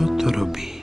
Čo to robí?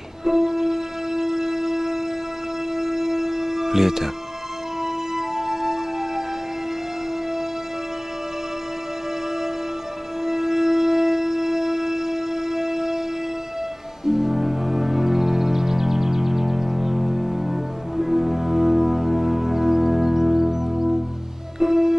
Lieta.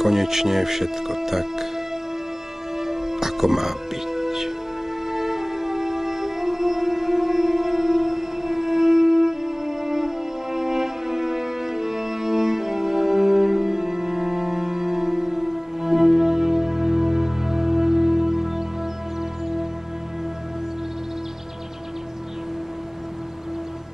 Konečne je všetko tak, ako má byť.